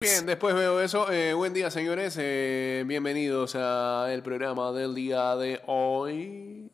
Bien, después veo eso. Eh, buen día, señores. Eh, bienvenidos al programa del día de hoy.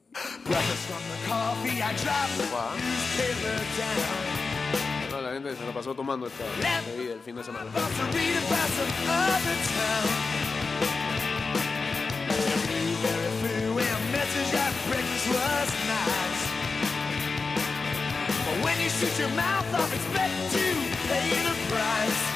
No, la gente se lo pasó tomando esta bebida el fin de semana. When you shoot your mouth off, expect to pay the price.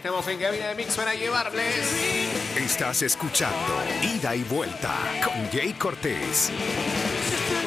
Estamos en cabina de mix para llevarles. Estás escuchando Ida y Vuelta con Jay Cortés.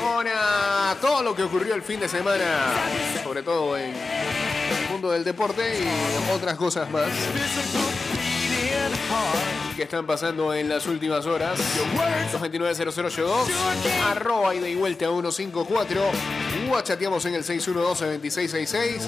Con ah, todo lo que ocurrió el fin de semana, sobre todo en el mundo del deporte y otras cosas más que están pasando en las últimas horas. 229-0082, arroba y vuelta 154, chateamos en el 612-2666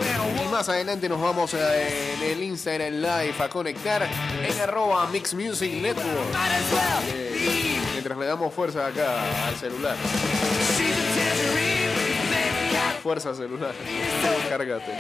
y más adelante nos vamos eh, en el Instagram Live a conectar en arroba Mix Music Network. Eh, mientras le damos fuerza acá al celular. Fuerza celular. Cárgate.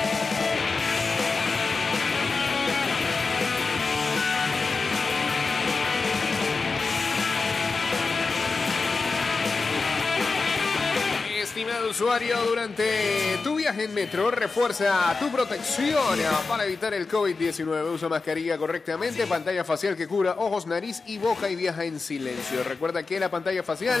Estimado usuario, durante tu viaje en metro, refuerza tu protección para evitar el COVID-19. Usa mascarilla correctamente, pantalla facial que cubra ojos, nariz y boca y viaja en silencio. Recuerda que la pantalla facial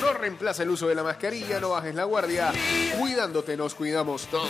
no reemplaza el uso de la mascarilla, no bajes la guardia. Cuidándote, nos cuidamos todos.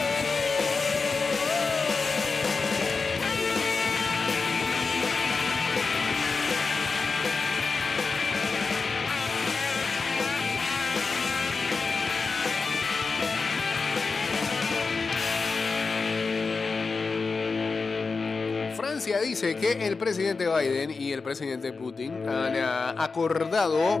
Dice que el presidente Biden y el presidente Putin han ah, acordado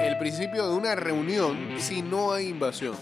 el principio de una reunión si no hay invasión.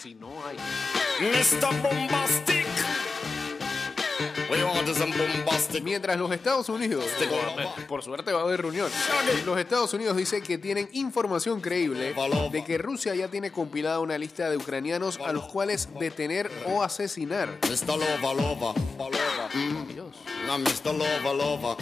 Si no hay. Mr. Bombastic. Mientras los Estados Unidos, por suerte va a haber reunión, los Estados Unidos dicen que tienen información creíble de que Rusia ya tiene compilada una lista de ucranianos a los cuales detener o asesinar. Mr. Lover, lover, lover. Mm. Dios. Now, Mr. Lover, lover.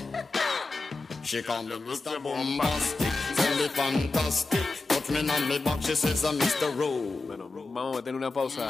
She call me Mr. Bombastic. Tell me fantastic. Touch me on me back, she says I'm Mr. Rowe. Vamos a meter una pausa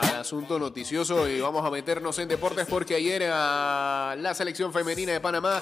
al asunto noticioso y vamos a meternos en deportes porque ayer ah, la selección femenina de Panamá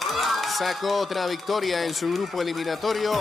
sacó otra victoria en su grupo eliminatorio,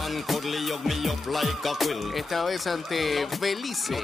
esta vez ante Belice.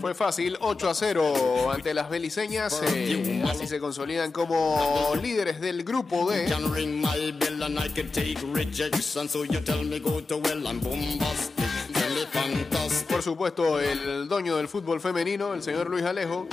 Fue fácil, 8 a 0 ante las beliceñas. eh, así se consolidan como líderes del grupo D. Can ring my bell and I can take rejection. So you tell me go to well, I'm bombastic. Tell me fantastic. Por supuesto, el dueño del fútbol femenino, el señor Luis Alejo.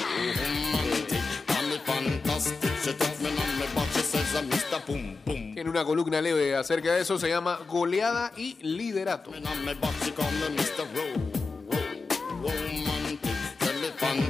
Tiene una columna leve acerca de eso, se llama Goleada y Liderato.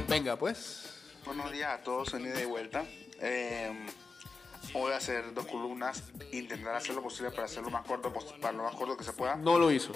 Venga, pues. Buenos días a todos, soy de vuelta. Eh, voy a hacer dos columnas, intentar hacer lo posible para hacerlo más corto, para lo más corto que se pueda, No lo hizo.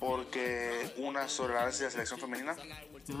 porque una es sobre la de la selección femenina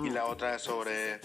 y la otra es sobre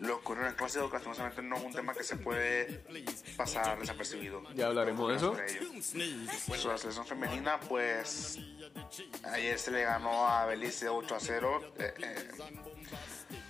lo que ocurrió en el clásico, que lastimosamente no es un tema que se puede pasar desapercibido. Ya hablaremos de eso. Sobre la selección femenina, pues ayer se le ganó a Belice 8 a 0. Eh, eh,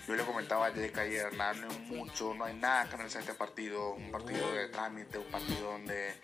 yo le comentaba ayer que ayer nada, no hay mucho, no hay nada que analizar este partido, un partido de trámite, un partido donde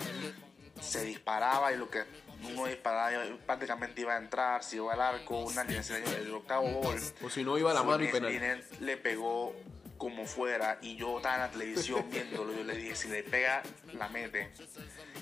se disparaba y lo que uno disparaba prácticamente iba a entrar, si iba al arco, una línea, el octavo gol. O si no, iba a la mano y penal. Le pegó como fuera y yo estaba en la televisión viéndolo, yo le dije, si le pega, la mete.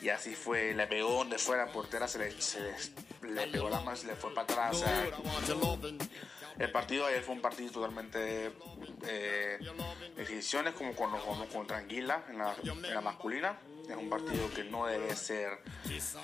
Y así fue, le pegó donde fuera, portera se le, se le, le pegó la mano y se le fue para atrás. o sea, el partido ayer fue un partido totalmente eh, de decisiones como cuando jugamos contra Anguila en la, en la masculina. Es un partido que no debe ser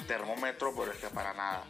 termómetro, pero es que para nada.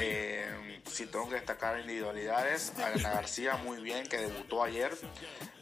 Eh, si tengo que destacar individualidades, Arena García muy bien, que debutó ayer,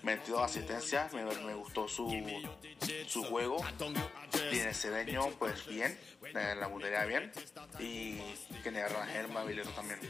metió asistencias, me, me gustó su, su juego. Tiene Cedeño, pues bien, en la puntería bien. Y que Rangel habilidoso también.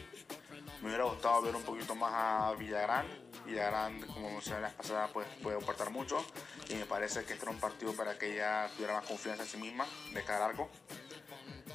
Me hubiera gustado ver un poquito más a Villagrán. Villagrán, como mencioné la vez pasada, pues puede aportar mucho. Y me parece que este era un partido para que ella tuviera más confianza en sí misma de cada arco.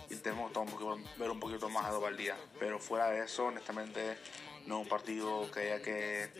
Y tenemos que ver un poquito más a Dovaldía. Pero fuera de eso, honestamente, no es un partido que haya que,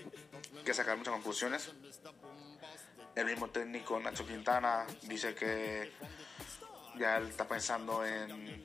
que sacar muchas conclusiones. El mismo técnico Nacho Quintana dice que ya él está pensando en,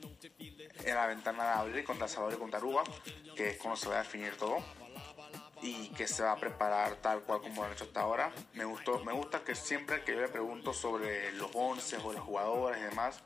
en la ventana de abril contra Salvador y contra Aruba, que es cuando se va a definir todo y que se va a preparar tal cual como lo han hecho hasta ahora. Me gustó, me gusta que siempre que yo le pregunto sobre los 11 o los jugadores y demás,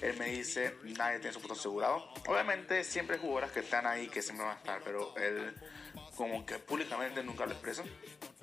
él me dice nadie tiene su puesto asegurado. Obviamente siempre hay jugadoras que están ahí que siempre van a estar, pero él como que públicamente nunca lo expresa.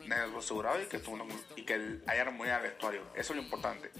Nadie lo asegurado y que, tú y que haya armonía en el vestuario. Eso es lo importante.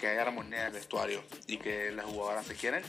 Que haya armonía en el vestuario y que las jugadoras se quieren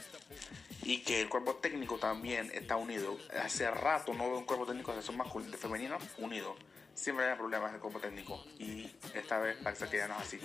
y que el cuerpo técnico también está unido. Hace rato no veo un cuerpo técnico de masculino femenino unido. Siempre hay problemas en el cuerpo técnico y esta vez parece que ya no es así.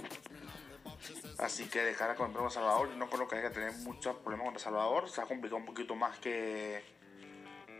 Así que de cara con el problema Salvador, no creo que haya que tener muchos problemas con El Salvador. Se ha complicado un poquito más que,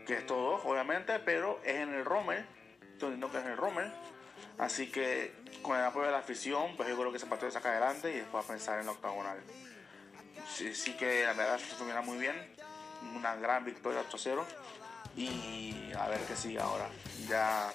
que estos dos, obviamente, pero es en el Rommel. Estoy entendiendo que es en el Rommel. Así que con el apoyo de la afición, pues yo creo que ese partido saca adelante y después a pensar en la octagonal. Sí, que la verdad termina muy bien. Una gran victoria 8-0. Y a ver qué sigue ahora. Ya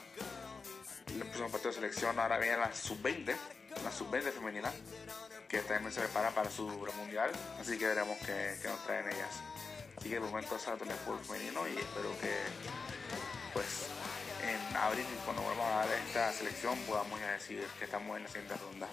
el próximo partido de selección ahora viene la sub-20, la sub-20 femenina, que también se prepara para su mundial. Así que veremos qué, qué nos traen ellas. Así que de momento es el fútbol femenino y espero que pues en abril cuando volvamos a dar esta selección podamos decir que estamos en la siguiente ronda.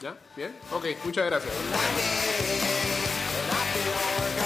¿Ya? ¿Bien? Ok, muchas gracias.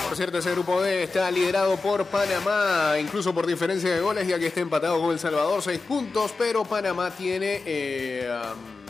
Por cierto, ese grupo D está liderado por Panamá, incluso por diferencia de goles, ya que está empatado con El Salvador, 6 puntos, pero Panamá tiene... Eh, um,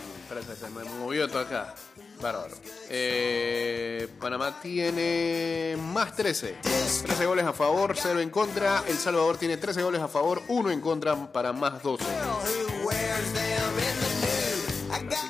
se me movió todo acá. Bárbaro. Eh, Panamá tiene más 13. 13 goles a favor, 0 en contra. El Salvador tiene 13 goles a favor, 1 en contra para más 12.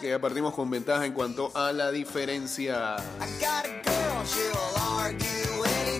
Que ya partimos con ventaja en cuanto a la diferencia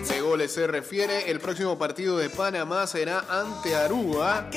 de goles se refiere. El próximo partido de Panamá será ante Aruba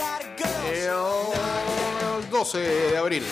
el 12 de abril.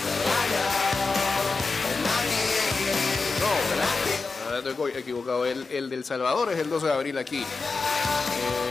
No. Estoy equivocado. El, el del Salvador es el 12 de abril aquí.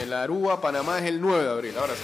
El Aruba, Panamá es el 9 de abril. Ahora sí.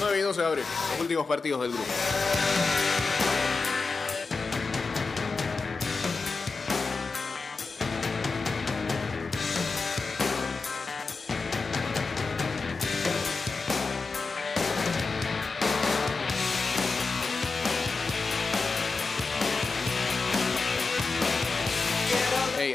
9 y 12 de abril. Los últimos partidos del grupo.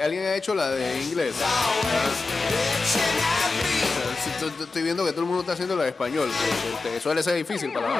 ¿Alguien ha hecho la de inglés? Estoy- viendo que todo el mundo está haciendo la de español. que suele ser difícil para mí.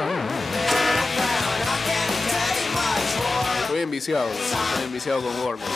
Estoy enviciado. Estoy enviciado con Gorman.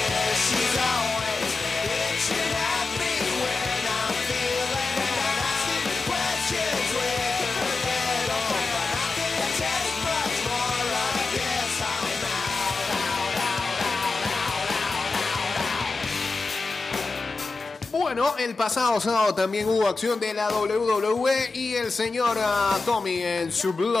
Bueno, el pasado sábado también hubo acción de la WWE y el señor ah, Tommy en su blog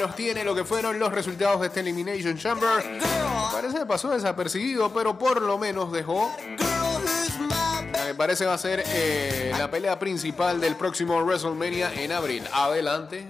nos tiene lo que fueron los resultados de este Elimination Chamber. Parece que pasó desapercibido, pero por lo menos dejó. La que parece va a ser eh, la pelea principal del próximo WrestleMania en abril. Adelante.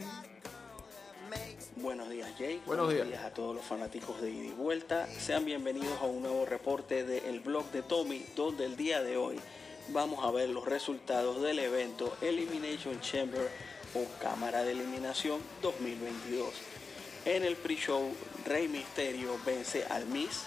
Buenos días, Jake. Buenos días. a todos los fanáticos de Ida y Vuelta. Sean bienvenidos a un nuevo reporte del blog de Tommy, donde el día de hoy vamos a ver los resultados del evento Elimination Chamber o Cámara de Eliminación 2022. En el pre-show, Rey Misterio vence al Miz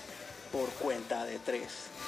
por cuenta de tres.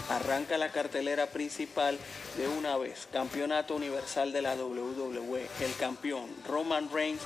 Arranca la cartelera principal de una vez. Campeonato Universal de la WWE. El campeón Roman Reigns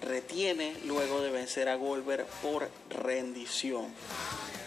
retiene luego de vencer a Goldberg por rendición.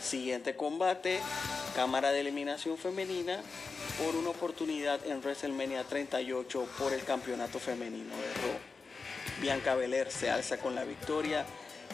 Siguiente combate, cámara de eliminación femenina por una oportunidad en WrestleMania 38 por el campeonato femenino de Raw. Bianca Belair se alza con la victoria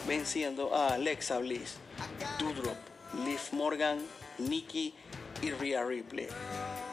venciendo a Alexa Bliss, Doudrop, Liv Morgan, Nikki y Rhea Ripley.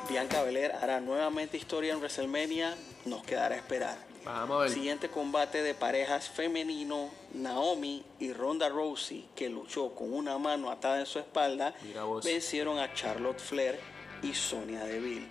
Bianca Belair hará nuevamente historia en WrestleMania, nos quedará esperar. Vamos a ver. Siguiente combate de parejas femenino, Naomi y Ronda Rousey, que luchó con una mano atada en su espalda, vencieron a Charlotte Flair y Sonia Deville.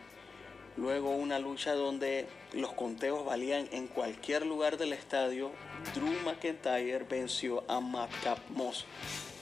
Luego una lucha donde los conteos valían en cualquier lugar del estadio, Drew McIntyre venció a Madcap Moss.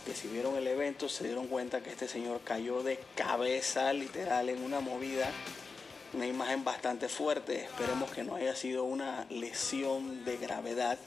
Que si vieron el evento se dieron cuenta que este señor cayó de cabeza literal en una movida una imagen bastante fuerte. Esperemos que no haya sido una lesión de gravedad.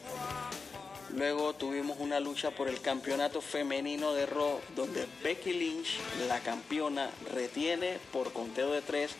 Luego tuvimos una lucha por el campeonato femenino de Raw, donde Becky Lynch, la campeona, retiene por conteo de tres,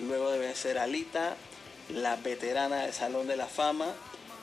luego de vencer a Lita, la veterana del Salón de la Fama.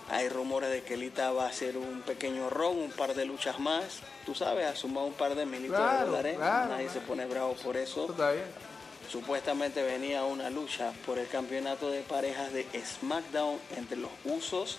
Hay rumores de que Lita va a hacer un pequeño ron, un par de luchas más. Tú sabes, ha sumado un par de militos Claro, de dólares. claro. Nadie se pone bravo por eso. Eso está bien. Supuestamente venía una lucha por el campeonato de parejas de SmackDown entre los Usos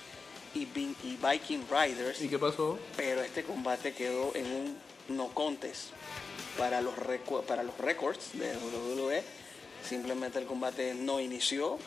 y, Vin- y Viking Riders, ¿Y qué pasó? pero este combate quedó en un no contest para los, para los récords de WWE. Simplemente el combate no inició,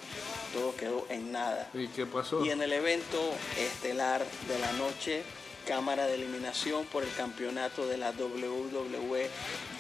todo quedó en nada. ¿Y qué pasó? Y en el evento estelar de la noche, cámara de eliminación por el campeonato de la WWE,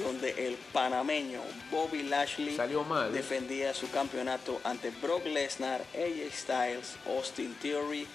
donde el panameño Bobby Lashley Salió mal. defendía su campeonato ante Brock Lesnar, AJ Styles, Austin Theory,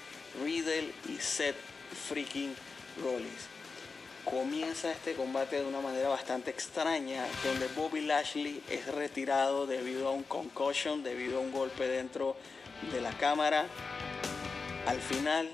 Riddle y Seth freaking Rollins. Comienza este combate de una manera bastante extraña, donde Bobby Lashley es retirado debido a un concussion, debido a un golpe dentro de la cámara. Al final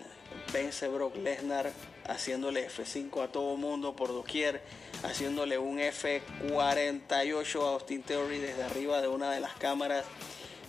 vence Brock Lesnar haciéndole F5 a todo mundo por doquier, haciéndole un F48 a Austin Theory desde arriba de una de las cámaras.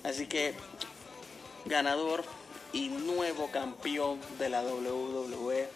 Así que ganador y nuevo campeón de la WWE,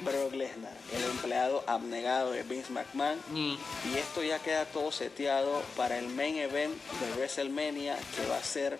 Brock Lesnar, el empleado abnegado de Vince McMahon. Y esto ya queda todo seteado para el main event de WrestleMania, que va a ser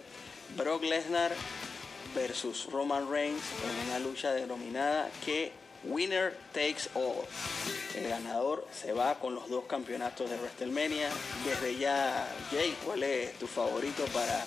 Brock Lesnar versus Roman Reigns en una lucha denominada que Winner Takes All. El ganador se va con los dos campeonatos de WrestleMania. Desde ya, Jay, ¿cuál es tu favorito para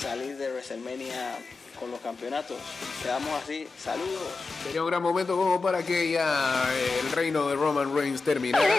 salir de WrestleMania con los campeonatos? Quedamos así. Saludos. Sería un gran momento como para que ya eh, el reino de Roman Reigns terminara. Así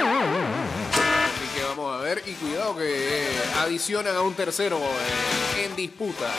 que vamos a ver. Y cuidado que eh, adicionan a un tercero eh, en disputa.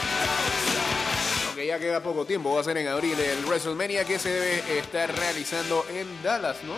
Aunque ya queda poco tiempo. Va a ser en abril el WrestleMania que se debe estar realizando en Dallas, ¿no?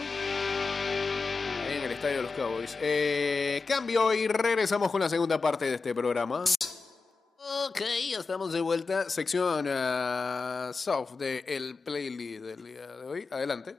En el estadio de los Cowboys. Cambio y regresamos con la segunda parte de este programa. Ok, ya estamos de vuelta. Sección ah, soft del playlist del día de hoy. Adelante.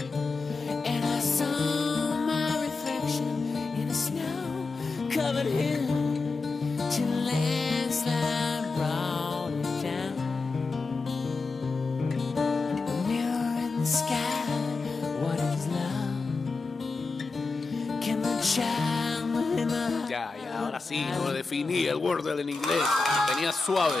El Wordle en inglés. Tenía suave.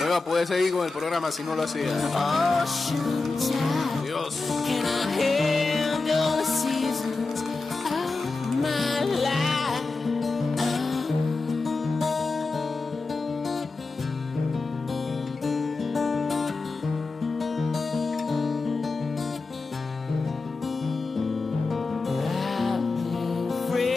No iba a poder seguir con el programa si no lo hacía. Dios.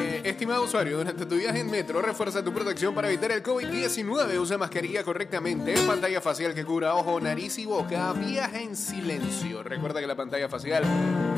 Eh, estimado usuario, durante tu viaje en metro, refuerza tu protección para evitar el COVID-19. Usa mascarilla correctamente, pantalla facial que cubra ojo, nariz y boca. Viaja en silencio. Recuerda que la pantalla facial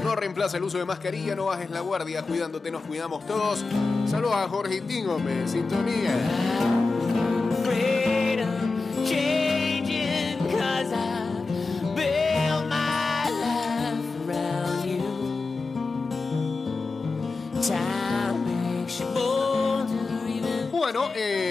no reemplaza el uso de mascarilla. No bajes la guardia. Cuidándote, nos cuidamos todos. Saludos a Jorge Tíngome, sintonía.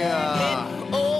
Ah,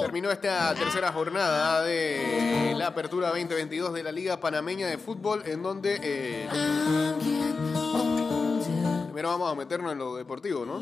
terminó esta tercera jornada de la apertura 2022 de la Liga Panameña de Fútbol, en donde eh, primero vamos a meternos en lo deportivo, ¿no?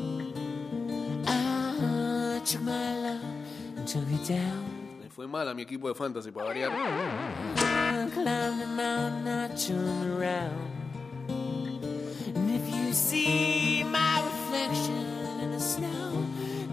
Le fue mal a mi equipo de fantasy para variar.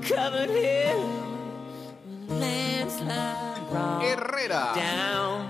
Covered hill, landslide Herrera. down.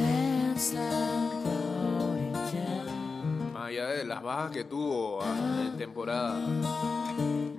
Landslide brought it down. Más allá de las bajas que tuvo ah, en temporada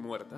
muerta.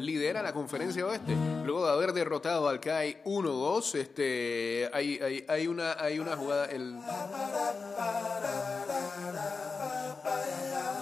Lidera la conferencia oeste. Luego de haber derrotado al CAI 1-2, este, hay, hay, hay, una, hay una jugada. El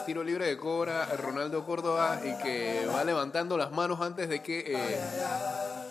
tiro libre de cobra Ronaldo Córdoba y que va levantando las manos antes de que eh,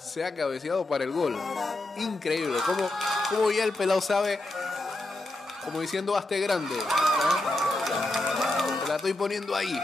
sea cabeceado para el gol. Increíble. Como, como ya el pelado sabe, como diciendo, hazte grande. la estoy poniendo ahí.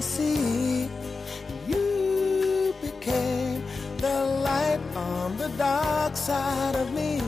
The sea. You became the light on the dark side of me.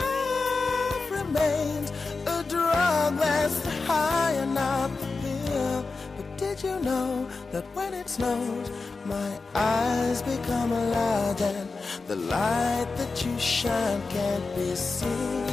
Love remains a drug that's the high and not the pill. But did you know that when it snows, my eyes become alive and the light that you shine can't be seen?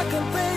I can to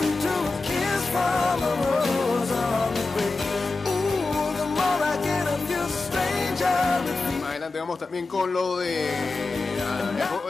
también con lo de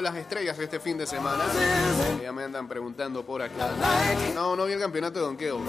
las estrellas este fin de semana. Ya me andan preguntando por acá. No, no vi el campeonato de donqueo.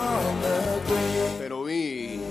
Pero vi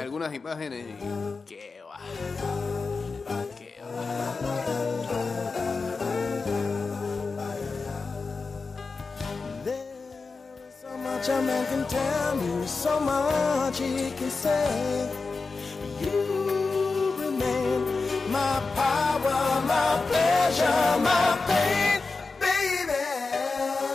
algunas imágenes qué va. Qué va.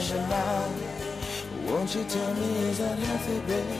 Can't. Won't you tell me is that healthy, baby?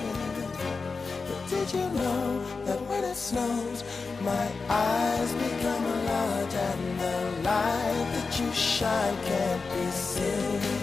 But did you know that when it snows, my eyes become a lot and the light that you shine can't be seen?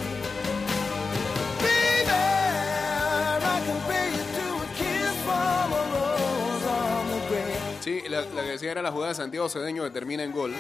La, que decía era la jugada de Santiago Cedeño que termina en gol,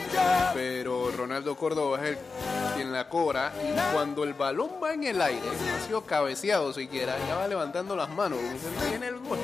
pero Ronaldo Córdoba es el quien la cobra y cuando el balón va en el aire, no ha sido cabeceado siquiera, ya va levantando las manos, el gol.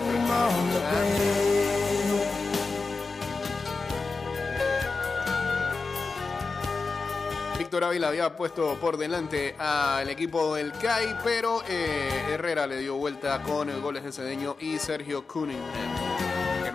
Víctor Ávila había puesto por delante al equipo del CAI, pero eh, Herrera le dio vuelta con el goles de Cedeño y Sergio Cunningham,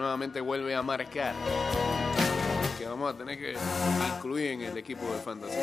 nuevamente vuelve a marcar. Que vamos a tener que incluir en el equipo de Fantasy.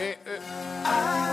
Eh, eh,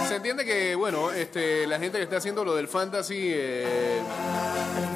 se entiende que, bueno, este, la gente que está haciendo lo del fantasy eh,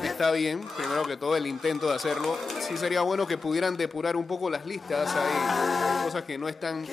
está bien. Primero que todo, el intento de hacerlo. Sí sería bueno que pudieran depurar un poco las listas. Hay cosas que no están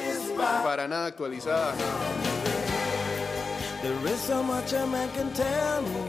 para nada actualizadas.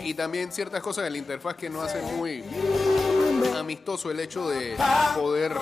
Y también ciertas cosas de la interfaz que no hacen muy amistoso el hecho de poder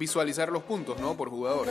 visualizar los puntos, ¿no? Por jugador.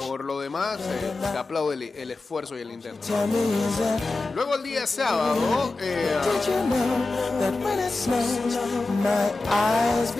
Por lo demás, eh, aplaude el, esfuerzo y el intento. Luego el día sábado, eh,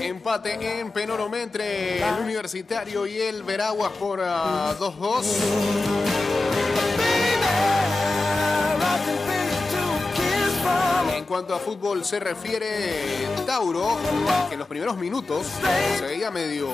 empate en Penorome entre el Universitario y el Veraguas por ah, 2-2. I cuanto a fútbol se refiere, Tauro, que en los primeros minutos se veía medio...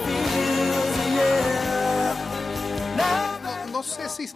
No, sé si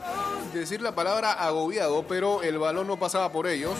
decir la palabra agobiado, pero el balón no pasaba por ellos.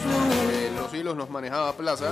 Eh, los hilos los manejaba Plaza,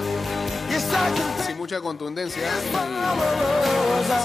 sin mucha contundencia,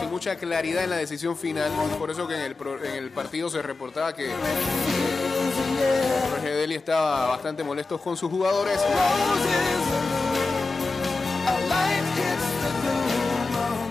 sin mucha claridad en la decisión final. Por eso que en el, en el partido se reportaba que Jorge Deli estaba bastante molesto con sus jugadores.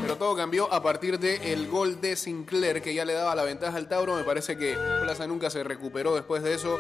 Pero todo cambió a partir del gol de Sinclair, que ya le daba la ventaja al Tauro. Me parece que Plaza nunca se recuperó después de eso.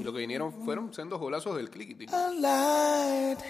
Y lo que vinieron fueron sendos golazos del Clickety.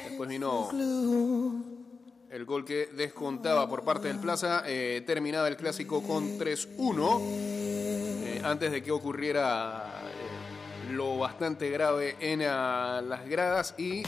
Después vino. El gol que descontaba por parte del Plaza. Eh, terminaba el clásico con 3-1. eh, antes de que ocurriera eh, lo bastante grave en ah, las gradas y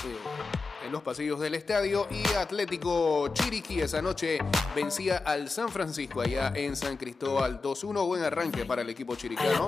en los pasillos del estadio. Y Atlético Chiriquí esa noche vencía al San Francisco allá en San Cristóbal 2-1. Buen arranque para el equipo chiricano.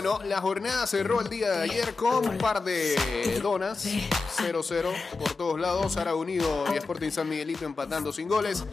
Bueno, la jornada cerró el día de ayer con un par de donas. 0-0 por todos lados. Ara Unido y Sporting San Miguelito empatando sin goles.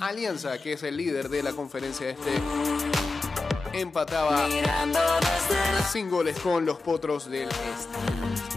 Alianza, que es el líder de la conferencia este, empataba sin goles con los potros del este.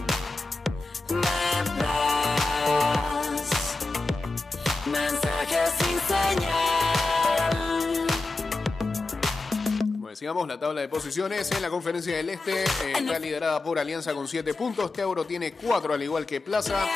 Decíamos, la tabla de posiciones en la conferencia del Este eh, está liderada por Alianza con 7 puntos. Teauro tiene 4, al igual que Plaza.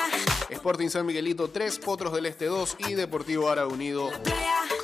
Sporting San Miguelito 3, Potros del Este 2 y Deportivo Ara Unido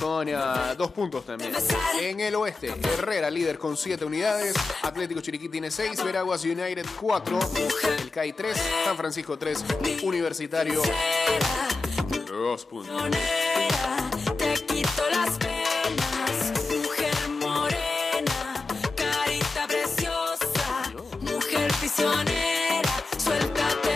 con 2 puntos también. En el oeste, Herrera líder con 7 unidades. Atlético Chiriquí tiene 6, Veraguas United 4, El CAI 3, San Francisco 3, Universitario 2 puntos.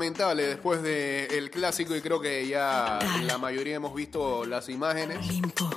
Lamentable después del clásico y creo que ya la mayoría hemos visto las imágenes. Limpo,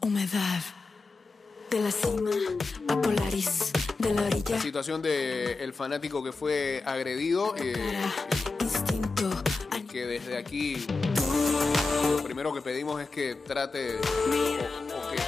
humedad. De la cima a Polaris, de la orilla La situación del fanático que fue agredido, eh, instinto. que desde aquí lo primero que pedimos es que trate o- que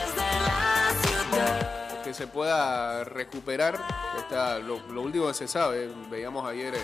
se pueda recuperar. Está, lo, último que se sabe, veíamos ayer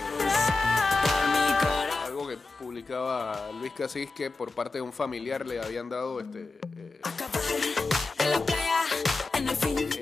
algo que publicaba Luis Casís que por parte de un familiar le habían dado este eh,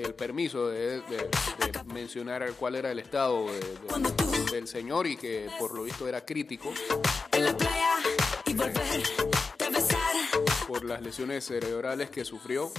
el permiso de, de- de mencionar cuál era el estado del señor y que por lo visto era crítico por las lesiones cerebrales que sufrió.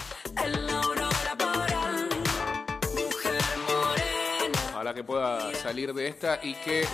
Ojalá que pueda salir de esta y que eh,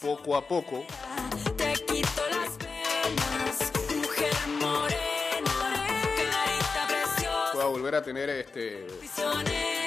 poco a poco te quito las penas. Mujer morena, carita preciosa, pueda volver a tener este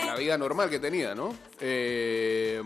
la vida normal que tenía, ¿no? Eh,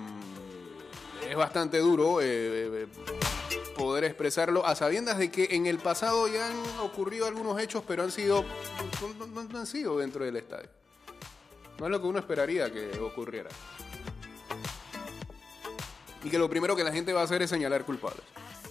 es bastante duro eh, eh, poder expresarlo a sabiendas de que en el pasado ya han ocurrido algunos hechos, pero han sido no, no- no han sido dentro del estadio. No es lo que uno esperaría que ocurriera. Y que lo primero que la gente va a hacer es señalar culpables.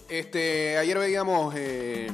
Este, ayer veíamos eh,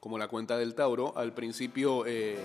como la cuenta del Tauro, al principio eh,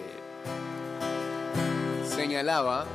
señalaba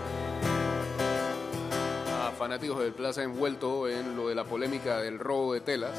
a fanáticos del Plaza envuelto en lo de la polémica del robo de telas.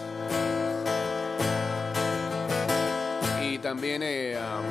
Y también eh, a-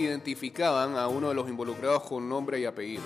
identificaban a uno de los involucrados con nombre y apellido.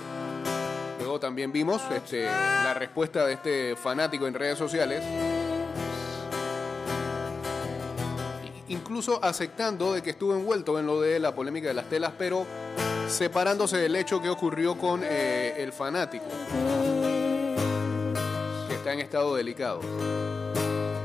Luego también vimos este, la respuesta de este fanático en redes sociales, incluso aceptando de que estuvo envuelto en lo de la polémica de las telas, pero separándose del hecho que ocurrió con eh, el fanático, que está en estado delicado,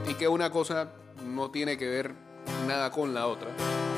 y que una cosa no tiene que ver nada con la otra.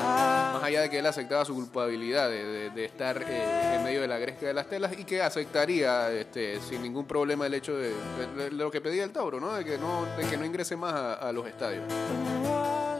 Más allá de que él aceptaba su culpabilidad de, de- de estar eh, en medio de la gresca de las telas y que aceptaría este, sin ningún problema el hecho de, de- de lo que pedía el Tauro, ¿no? De que no, de que no ingrese más a, los estadios.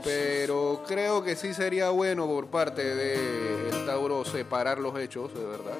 Pero creo que sí sería bueno por parte del Tauro separar los hechos, de verdad.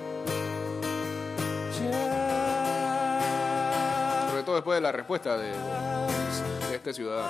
Sobre todo después de la respuesta de, de este ciudadano.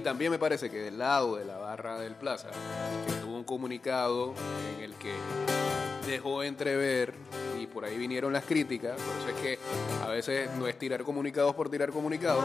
Y también me parece que del lado de la barra del Plaza, que tuvo un comunicado en el que dejó entrever, y por ahí vinieron las críticas, por eso es que a veces no es tirar comunicados por tirar comunicados,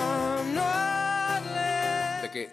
de que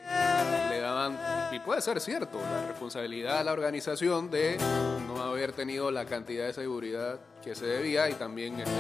le daban, y puede ser cierto, la responsabilidad a la organización de no haber tenido la cantidad de seguridad que se debía y también este,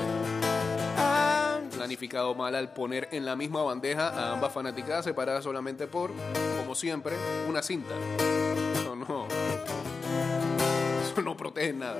planificado mal al poner en la misma bandeja a ambas fanaticadas separadas solamente por, como siempre, una cinta. Eso no. Eso no protege nada.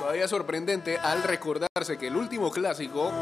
Todavía sorprendente al recordarse que el último clásico,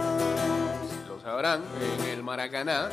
lo sabrán, en el Maracaná,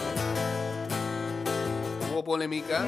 hubo polémica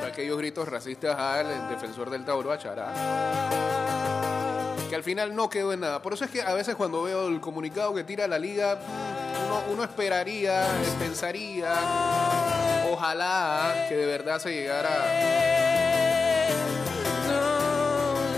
por aquellos gritos racistas al defensor del Tauro, a que al final no quedó en nada. Por eso es que a veces cuando veo el comunicado que tira la liga, uno, esperaría, pensaría, ojalá que de verdad se llegara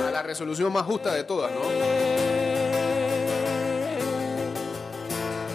a la resolución más justa de todas, ¿no?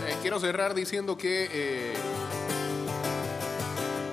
Eh, quiero cerrar diciendo que eh,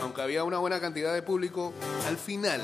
aunque había una buena cantidad de público, al final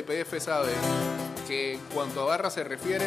EPF sabe que en cuanto a barra se refiere,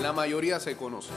la mayoría se conoce.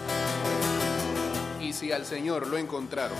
Y si al señor lo encontraron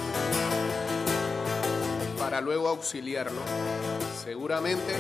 para luego auxiliarlo, seguramente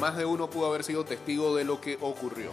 más de uno pudo haber sido testigo de lo que ocurrió.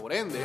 Por ende,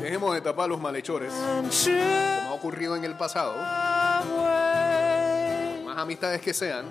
dejemos de tapar los malhechores, como ha ocurrido en el pasado, más amistades que sean,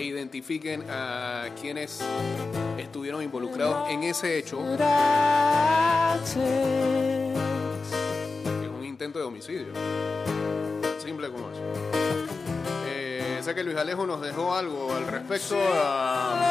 e identifiquen a quienes estuvieron involucrados en ese hecho, es un intento de homicidio. Simple como eso. Eh, sé que Luis Alejo nos dejó algo al respecto. ah,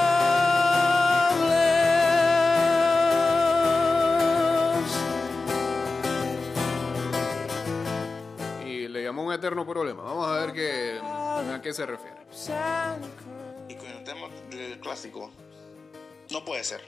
y le llamó un eterno problema. Vamos a ver qué, a qué se refiere. Tema del clásico, no puede ser.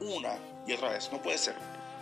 Una y otra vez, no puede ser.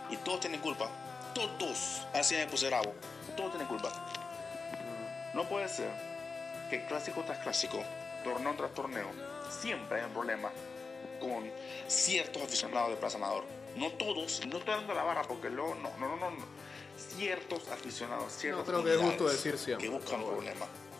Y todos tienen culpa. Todos. Así me puse bravo. Todos tienen culpa. No puede ser que clásico tras clásico, torneo tras torneo, siempre hay un problema con ciertos aficionados de Plaza Amador. No todos, no estoy de la barra porque luego no, no, no, no. no. Ciertos aficionados, ciertos creo que es justo decir siempre. que buscan problemas. Y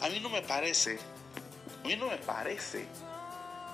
a mí no me parece, a mí no me parece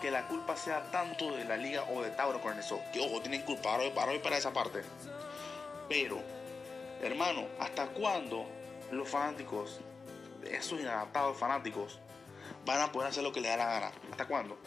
que la culpa sea tanto de la liga o de Tauro con eso. Que ojo, tienen culpa, ahora ahora voy para esa parte. Pero, hermano, ¿hasta cuándo los fanáticos, esos inadaptados fanáticos, van a poder hacer lo que les da la gana? ¿Hasta cuándo?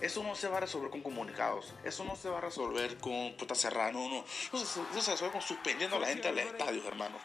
Eso no se va a resolver con comunicados. Eso no se va a resolver con puertas cerradas. No, no. Eso se, eso resuelve con suspendiendo a la gente de los estadios, hermano.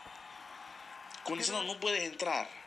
Con diciendo no puedes entrar.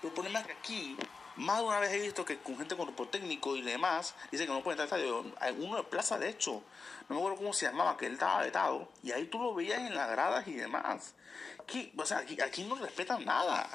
Pero el problema es que aquí, más de una vez he visto que con gente con grupo técnico y demás, dicen que no pueden entrar al estadio. Uno de plaza, de hecho, no me acuerdo cómo se llamaba, que él estaba vetado. Y ahí tú lo veías en las gradas y demás. Aquí, o sea, aquí, aquí no respetan nada.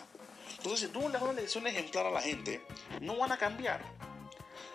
Entonces, si tú le das una lección ejemplar a la gente, no van a cambiar.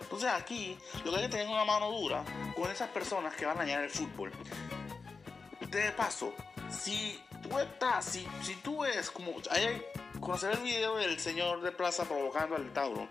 Entonces aquí lo que hay que tener es una mano dura con esas personas que van a dañar el fútbol. De paso, si tú estás, si, si tú ves como hay cuando se ve el video del señor de plaza provocando al Tauro,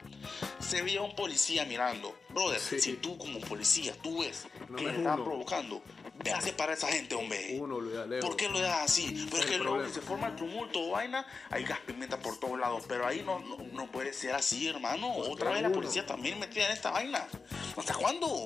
se veía un policía mirando. Brother, Sí. si tú como policía, tú ves No que le están provocando, ve a separar a esa gente, hombre. Uno lo. ¿Por qué lo dejas así? Pero es que luego se forma el tumulto o vaina, hay gas pimienta por todos lados. Pero ahí no, no, no puede ser así, hermano. Otra vez la policía también metida en esta vaina. ¿Hasta cuándo?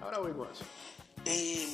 Ahora voy más. Eh,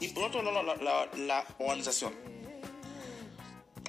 y por otro lado, la, la- la organización.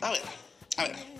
A ver, a ver.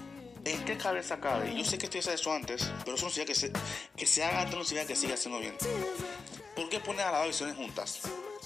¿En qué cabeza cabe? Yo sé que esto ya se hizo antes, pero eso no significa que se, que se haga antes, no significa que siga haciendo bien. ¿Por qué pones a las dos visiones juntas?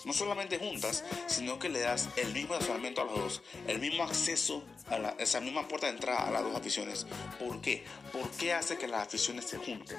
No solamente juntas, sino que le das el mismo estacionamiento a los dos, el mismo acceso a esa misma puerta de entrada a las dos aficiones. ¿Por qué? ¿Por qué hace que las aficiones se junten?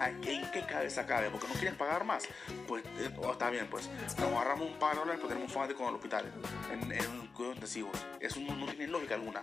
¿En qué cabeza cabe? ¿Porque no quieres pagar más? Pues eh, oh, está bien, pues nos agarramos un par de dólares porque tenemos un fanático en el hospital, en, en cuidados intensivos. Eso no, tiene lógica alguna.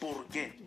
¿Por qué?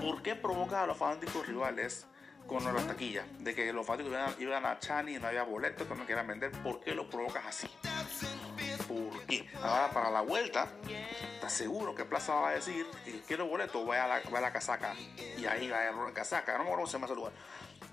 ¿Por qué provoca a los fanáticos rivales con la taquilla? De que los fanáticos iban, a- iban a Chani y no había boletos que no quieran vender. ¿Por qué lo provocas así? ¿Por qué? Ahora para la vuelta, ¿estás seguro que Plaza va a decir que quiero boleto? Vaya a la, vaya a la casaca. Y ahí va a haber casaca. No me acuerdo cómo se llama ese lugar.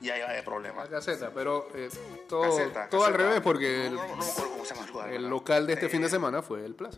Y ahí va a haber problema. La caseta, pero eh, todo, Caseta, todo al revés porque No, el, no, no me acuerdo cómo se llama el lugar. el ¿verdad? local de este Eh, fin de semana fue el Plaza.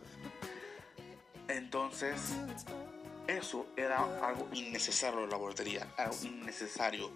Entonces, eso era algo innecesario la boletería, algo innecesario.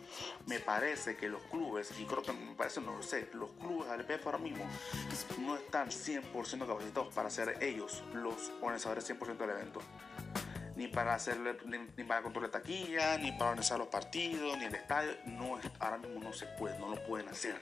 Me parece que los clubes, y creo que me parece, no lo sé, los clubes del PF ahora mismo no están 100% capacitados para ser ellos los organizadores 100% del evento. Ni para hacerle, ni, para controlar taquilla, ni para organizar los partidos, ni el estadio. No, ahora mismo no se puede, no lo pueden hacer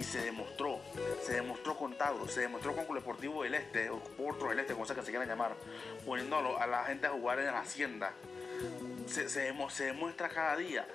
y se demostró, se demostró con Tauro, se demostró con Club Deportivo del Este, o Porto del Este, como sea que se quieran llamar, poniendo a, la gente a jugar en la hacienda. Se, se demuestra cada día.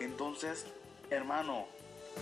Entonces, hermano,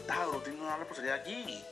Tauro tiene una responsabilidad aquí.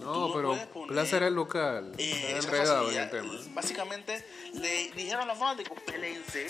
No, no pero Plaza el local. eh, enredado en el tema. Básicamente, le dijeron a los fanáticos, pelense,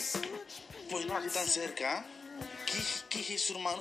pues no aquí tan cerca.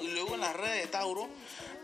Y luego en las redes de Tauro,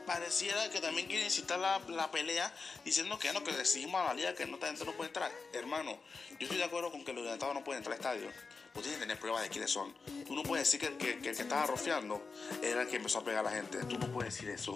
pareciera que también quieren incitar la, la pelea, diciendo que no, que le exigimos a la liga que no, gente no puede entrar. Hermano, yo estoy de acuerdo con que los Tauro no pueden entrar al estadio. Tú tienes que tener pruebas de quiénes son. Tú no puedes decir que, que- el que estaba rofeando era el que empezó a pegar a la gente. Tú no puedes decir eso.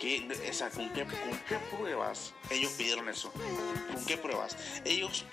¿Qué, ¿con, qué, ¿Con qué pruebas ellos pidieron eso? ¿Con qué pruebas? Ellos,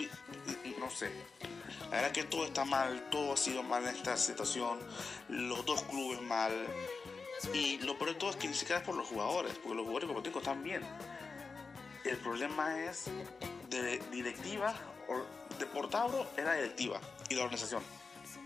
no sé. La verdad que todo está mal, todo ha sido mal en esta situación. Los dos clubes mal. Y lo peor de todo es que ni siquiera es por los jugadores, porque los jugadores como están bien. El problema es de directiva, o de por Tauro es la directiva y la organización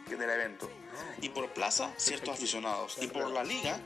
del evento. Y por Plaza, ciertos aficionados. Y por la liga,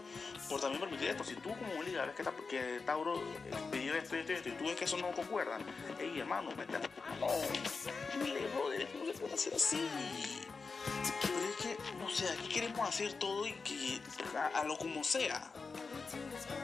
por también permitir esto. Si tú como liga ves que, Ta- que Tauro eh, pidió esto y esto y esto, y tú ves que eso no concuerda, ey hermano, vete a no, dile, brother, no se puede hacer así. Pero es que, no sé, aquí queremos hacer todo y que a, lo como sea.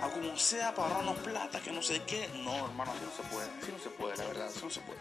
A como sea para ahorrarnos plata, que no sé qué. No, hermano, así no se puede. Así no se puede, la verdad, así no se puede.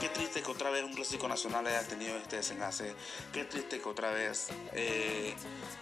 Qué triste que otra vez un clásico nacional haya tenido este desenlace. Qué triste que otra vez eh,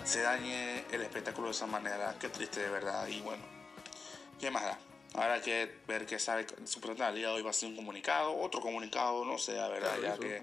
se dañe el espectáculo de esa manera. Qué triste de verdad. Y bueno, ¿qué más da? Habrá que ver qué sabe. Supuestamente la liga hoy va a ser un comunicado, otro comunicado, no sé, la verdad, ya que,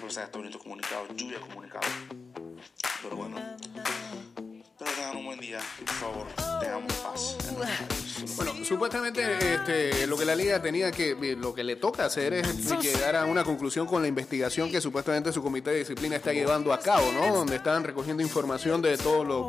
que está bonito comunicado, lluvia comunicado. Pero bueno. Un buen día, por favor, tengamos paz. Bueno, supuestamente este, lo que la liga tenía que, eh, lo que le toca hacer es llegar a una conclusión con la investigación que supuestamente su comité de disciplina está llevando a cabo, ¿no? Donde están recogiendo información de todos los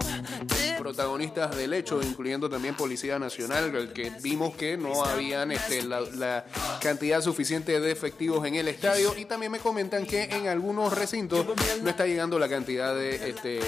protagonistas del hecho, incluyendo también Policía Nacional, el que vimos que no habían este, la, cantidad suficiente de efectivos en el estadio y también me comentan que en algunos recintos no está llegando la cantidad de este,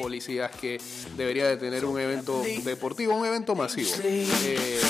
policías que debería de tener un evento deportivo, un evento masivo. Eh,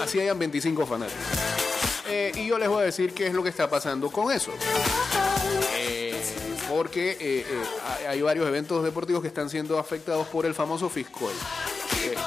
así hayan 25 fanáticos. Eh, y yo les voy a decir qué es lo que está pasando con eso. Eh, porque hay- varios eventos deportivos que están siendo afectados por el famoso fiscal.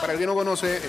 Para el que no conoce,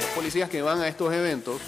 los policías que van a estos eventos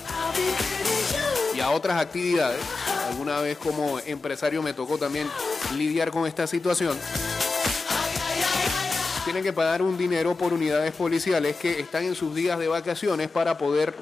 y a otras actividades, alguna vez como empresario me tocó también lidiar con esta situación, tienen que pagar un dinero por unidades policiales que están en sus días de vacaciones para poder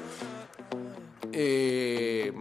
eh,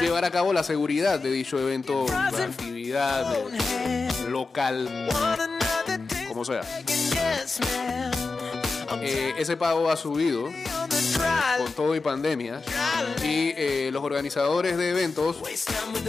llevar a cabo la seguridad de dicho evento, la actividad eh, local, como sea. Eh, ese pago ha subido con todo y pandemia y eh, los organizadores de eventos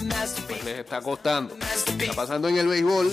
masterpiece. les está costando. Está pasando en el béisbol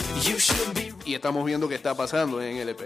y estamos viendo que está pasando en el EP.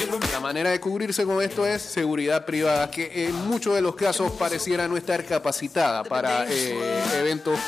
you remember La manera de cubrirse con esto es seguridad privada, que en muchos de los casos pareciera no estar capacitada para eh, eventos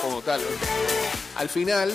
como tal. Al final,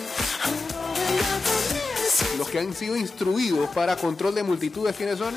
los que han sido instruidos para control de multitudes, ¿quiénes son?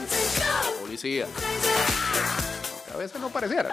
Policía. A veces no pareciera.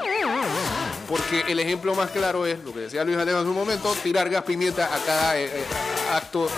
Porque el ejemplo más claro es lo que decía Luis Alejo en su momento, tirar gas pimienta a cada eh, eh, acto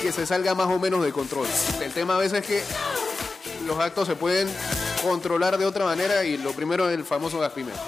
que se salga más o menos de control. El tema a veces es que los actos se pueden controlar de otra manera y lo primero es el famoso gas pimienta.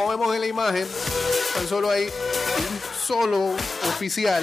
Como vemos en la imagen, tan solo hay un solo oficial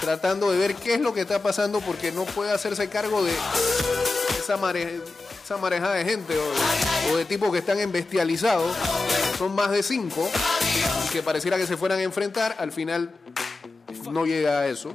tratando de ver qué es lo que está pasando porque no puede hacerse cargo de esa, mare- esa marejada de gente o, o de tipos que están embestializados. Son más de cinco que pareciera que se fueran a enfrentar. Al final no llega a eso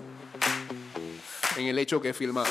en el hecho que es filmado.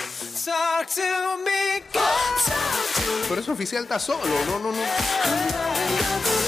Pero ese oficial está solo, no, no, no.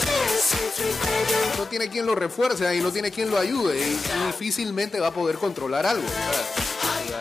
No tiene quien lo refuerce ahí, no tiene quien lo ayude y difícilmente va a poder controlar algo.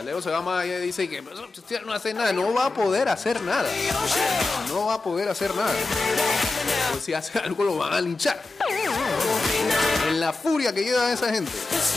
Leo se va más allá y dice que "Pero usted no hace nada, no va a poder hacer nada. No va a poder hacer nada. Pues si hace algo lo van a linchar. En la furia que lleva esa gente,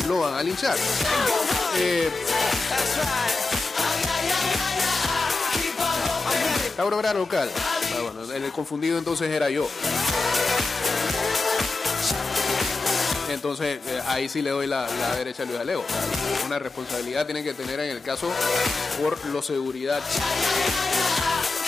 lo van a linchar. Eh, era local. Ah, bueno, el confundido entonces era yo. Entonces, eh, ahí sí le doy la, la derecha a Luis Alejo. Una responsabilidad tiene que tener en el caso por lo seguridad.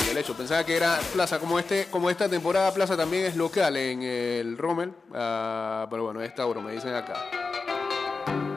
Y el hecho, pensaba que era plaza, como este, como esta temporada plaza también es local en el Rommel. Ah, pero bueno, es Tauro, me dicen acá.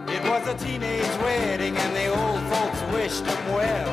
It was a teenage wedding and the old folks wished him well.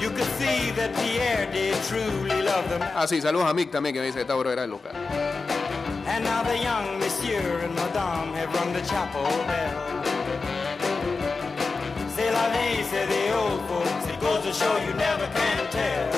You could see that Pierre did truly love them. Ah, sí, saludos a Mick también que me dice que Tauro era el local. And now the young monsieur and madame have rung the chapel bell. C'est la vie, say the old folks. It goes to show you never can tell.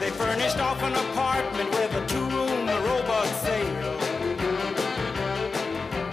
They furnished off an apartment with a two-room robot sale.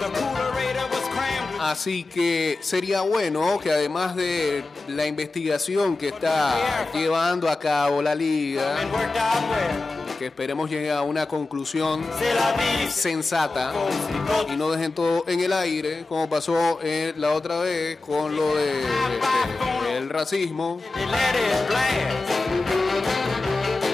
The coolerator was crammed Así que sería bueno que además de la investigación que está llevando a cabo la liga, que esperemos llegue a una conclusión sensata y no dejen todo en el aire, como pasó la otra vez con lo de este, el racismo.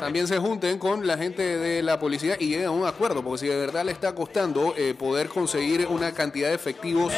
También se junten con la gente de la policía y lleguen a un acuerdo, porque si de verdad le está costando eh, poder conseguir una cantidad de efectivos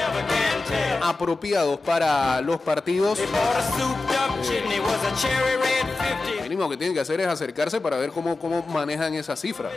apropiados para los partidos, 50. lo mínimo que tienen que hacer es acercarse para ver cómo, cómo manejan esa cifra.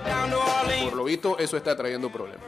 Por lo visto, eso está trayendo problemas.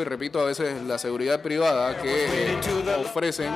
Y repito, a veces la seguridad privada que eh, ofrecen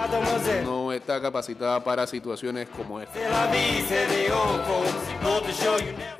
no está capacitada para situaciones como esta.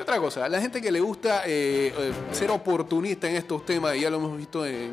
Otra cosa, la gente que le gusta eh, eh, ser oportunista en estos temas, y ya lo hemos visto en,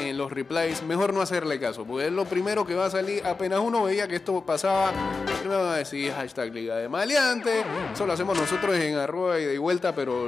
en los replies, mejor no hacerle caso, porque es lo primero que va a salir. Apenas uno veía que esto pasaba, primero van a decir hashtag Liga de Maleante. Eso lo hacemos nosotros en arroba y de vuelta, pero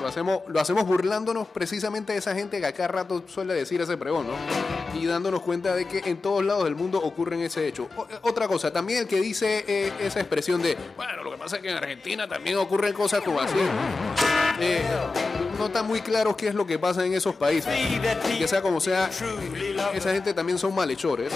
lo hacemos, lo hacemos burlándonos precisamente de esa gente que acá rato suele decir ese pregón, ¿no? Y dándonos cuenta de que en todos lados del mundo ocurren ese hecho. O- otra cosa, también el que dice eh, esa expresión de, bueno, lo que pasa es que en Argentina también ocurren cosas como así. Eh, no está muy claro qué es lo que pasa en esos países. que sea como sea, esa gente también son malhechores.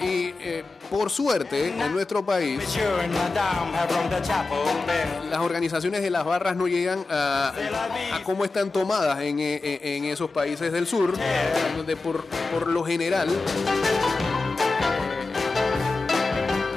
Y eh, por suerte, en nuestro país, las organizaciones de las barras no llegan a, cómo están tomadas eh, en- en esos países del sur, donde por, por lo general eh,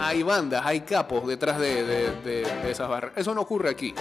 hay bandas, hay capos detrás de, de, de, esas barras. Eso no ocurre aquí.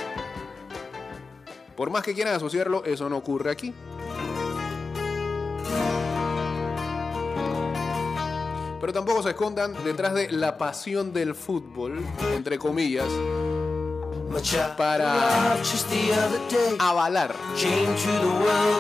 Por más que quieran asociarlo, eso no ocurre aquí. Pero tampoco se escondan detrás de la pasión del fútbol, entre comillas, para avalar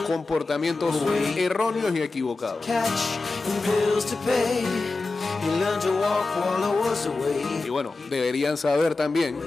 comportamientos erróneos y equivocados. Y bueno, deberían saber también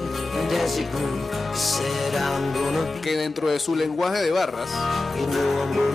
que dentro de su lenguaje de barras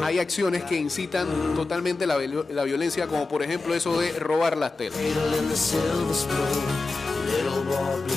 hay acciones que incitan totalmente la, la violencia, como por ejemplo eso de robar las telas.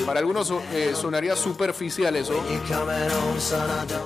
Para algunos eh, sonaría superficial eso,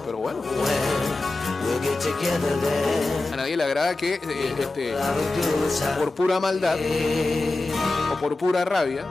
pero bueno, a nadie le agrada que eh, este, por pura maldad o por pura rabia,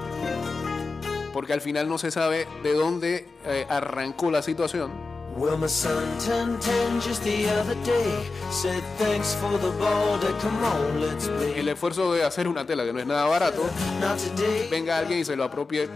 porque al final no se sabe de dónde eh, arrancó la situación, Well, my son turned ten just the other day. Said thanks for the ball. Dad, come on, let's play. el esfuerzo de hacer una tela que no es nada barato, Not today. venga alguien y se lo apropie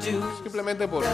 simplemente por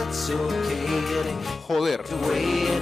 joder. Porque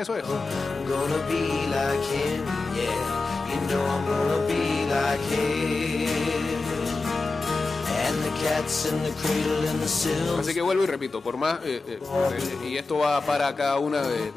eso es. I'm gonna be like him. Yeah, you know I'm gonna be like him. Así que vuelvo y repito, por más eh, eh, eh, y esto va para cada una de,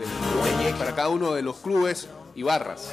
para cada uno de los clubes y barras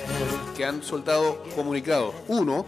que han soltado comunicados. Uno,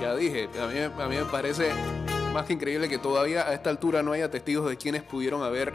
ya dije, a mí, a mí me parece más que increíble que todavía a esta altura no haya testigos de quienes pudieron haber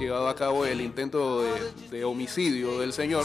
llevado a cabo el intento de, de homicidio del señor.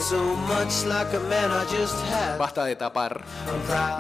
Basta de tapar.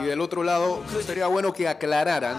Y del otro lado, sería bueno que aclararan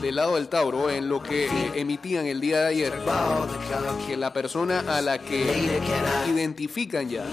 del lado del Tauro en lo que eh, emitían el día de ayer que la persona a la que identifican ya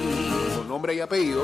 con nombre y apellido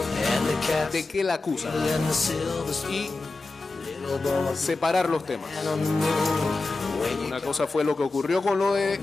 de que la acusan y separar los temas. Una cosa fue lo que ocurrió con lo de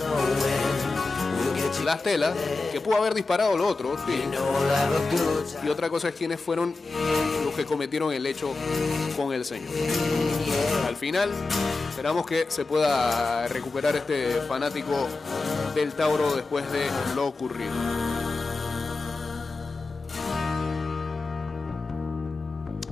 las telas, que pudo haber disparado lo otro, sí. Y otra cosa es quiénes fueron los que cometieron el hecho con el señor. Al final, esperamos que se pueda recuperar este fanático del Tauro después de lo ocurrido.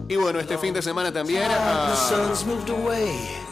Y bueno, este fin de semana también, The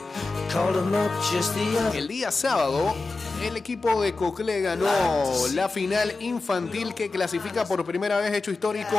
el día sábado, el equipo de Cocle ganó la final infantil que clasifica por primera vez hecho histórico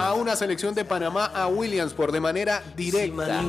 a una selección de Panamá a Williamsport de manera directa.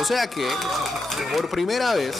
O sea que, por primera vez,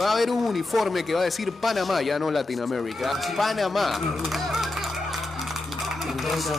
va a haber un uniforme que va a decir Panamá, ya no Latinoamérica, Panamá.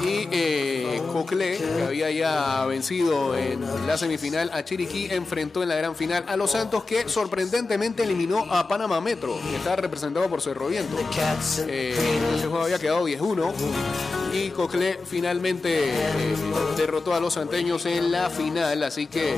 Y eh, Cocle, que había ya vencido en la semifinal a Chiriquí, enfrentó en la gran final a Los Santos, que sorprendentemente eliminó a Panamá Metro, que está representado por Cerro Viento. Eh, ese había quedado 10-1 y Cocle finalmente eh, derrotó a los santeños en la final, así que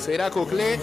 será Cocle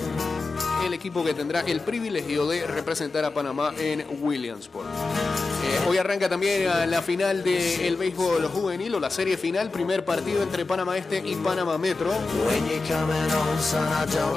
el equipo que tendrá el privilegio de representar a Panamá en Williamsport. Eh, hoy arranca también la final del béisbol juvenil o la serie final, primer partido entre Panamá Este y Panamá Metro.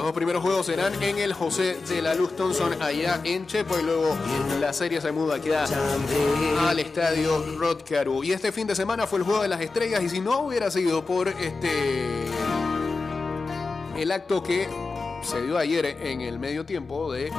Los primeros juegos serán en el José de la Luz Thompson allá en Chepo y luego la serie se muda aquí al estadio Rod Caru. Y este fin de semana fue el juego de las estrellas y si no hubiera sido por este el acto que se dio ayer en el medio tiempo de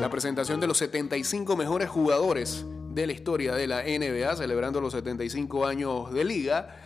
la presentación de los 75 mejores jugadores de la historia de la NBA, celebrando los 75 años de liga.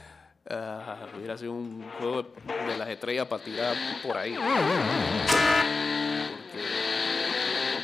ah, hubiera sido un juego de las estrellas para tirar por ahí. Porque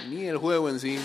ni el juego en sí,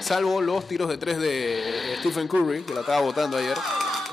salvo los tiros de tres de Stephen Curry, que la estaba votando ayer,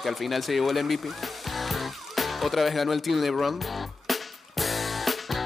que al final se llevó el MVP. Otra vez ganó el Team LeBron.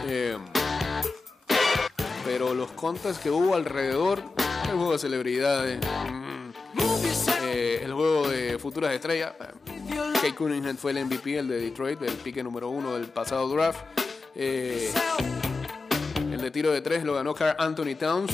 Eh, pero los contests que hubo alrededor, el juego de celebridades, mm, eh, el juego de futuras estrellas, eh, Kate Cunningham fue el MVP, el de Detroit, el pique número uno del pasado draft. Eh, el de tiro de tres lo ganó Carl Anthony Towns,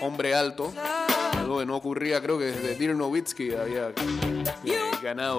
hombre alto, algo que no ocurría, creo que desde Dirk Nowitzki había ganado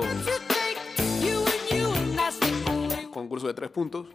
concurso de tres puntos.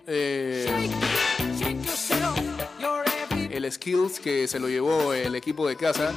El Skills que se lo llevó el equipo de casa,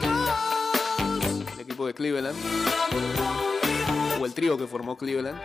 el equipo de Cleveland. o el trío que formó Cleveland.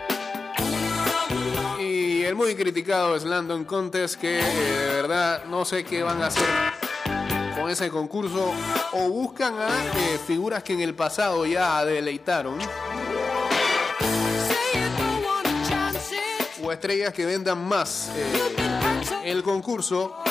Y el muy criticado es Landon Contest, que eh, de verdad no sé qué van a hacer con ese concurso. O buscan a eh, figuras que en el pasado ya deleitaron. O estrellas que vendan más eh, el concurso.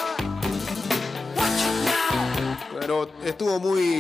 Pero estuvo muy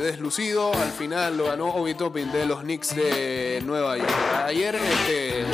deslucido. Al final lo ganó Obi Toppin de los Knicks de Nueva York. Ayer este,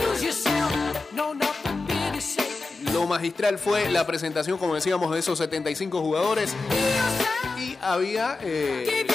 lo magistral fue la presentación, como decíamos, de esos 75 jugadores. Y había eh,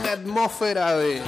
una atmósfera de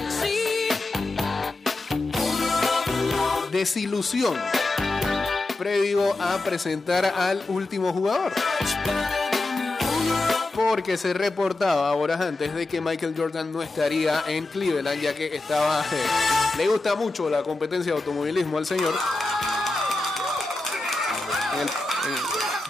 desilusión previo a presentar al último jugador. Porque se reportaba horas antes de que Michael Jordan no estaría en Cleveland, ya que estaba. le gusta mucho la competencia de automovilismo al señor.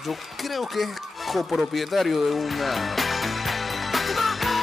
Yo creo que es copropietario de una.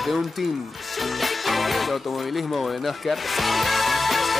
de un team de automovilismo de NASCAR.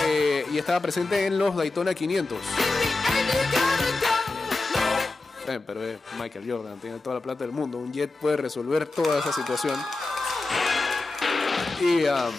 Eh, y estaba presente en los Daytona 500. Pero Michael Jordan, tiene toda la plata del mundo. Un jet puede resolver toda esa situación. Y um,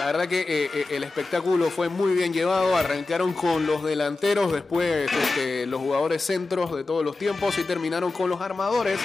la verdad que eh, eh, el espectáculo fue muy bien llevado. Arrancaron con los delanteros, después este, los jugadores centros de todos los tiempos y terminaron con los armadores.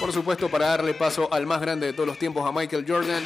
Por supuesto, para darle paso al más grande de todos los tiempos, a Michael Jordan,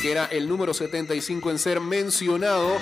que era el número 75 en ser mencionado.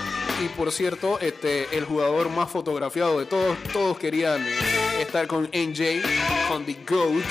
Y por cierto, este, el jugador más fotografiado de todos. Todos querían eh, estar con NJ, con The GOAT.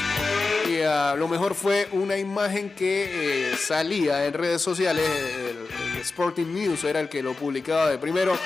Y ah, lo mejor fue una imagen que eh, salía en redes sociales. El, Sporting News era el que lo publicaba de primero.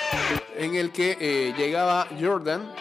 En el que eh, llegaba Jordan.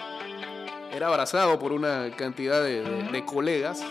Era abrazado por una cantidad de colegas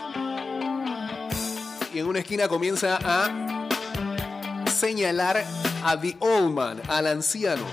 y en una esquina comienza a señalar a The Old Man, al anciano.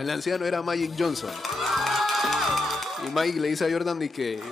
El anciano era Magic Johnson. Y Mike le dice a Jordan que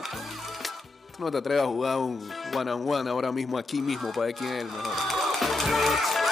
"Tú no te atreves a jugar un one on one ahora mismo, aquí mismo, para ver quién es el mejor.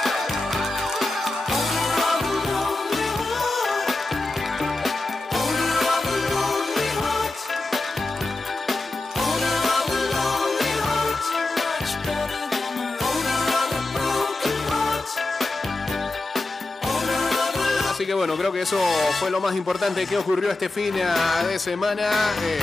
Así que bueno, creo que eso fue lo más importante que ocurrió este fin de semana. Eh,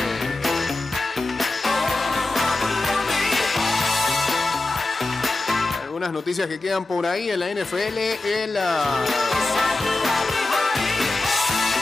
algunas noticias que quedan por ahí en la NFL. El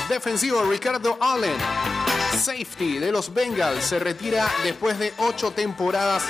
defensivo Ricardo Allen, safety de los Bengals, se retira después de ocho temporadas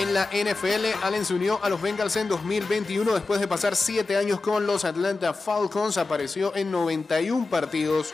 en la NFL. Allen se unió a los Bengals en 2021 después de pasar 7 años con los Atlanta Falcons. Apareció en 91 partidos,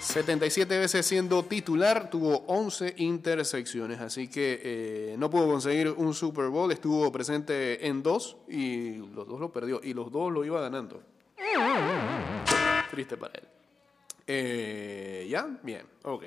77 veces siendo titular, tuvo 11 intersecciones. Así que eh, no pudo conseguir un Super Bowl. Estuvo presente en dos y los dos lo perdió. Y los dos lo iba ganando. Triste para él. Eh, ¿Ya? Bien, ok.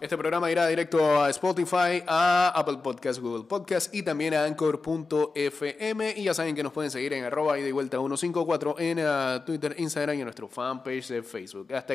Este programa irá directo a Spotify, a Apple Podcast, Google Podcast y también a Anchor.fm. Y ya saben que nos pueden seguir en arroba y de vuelta 154 en ah, Twitter, Instagram y en nuestro fanpage de Facebook. Hasta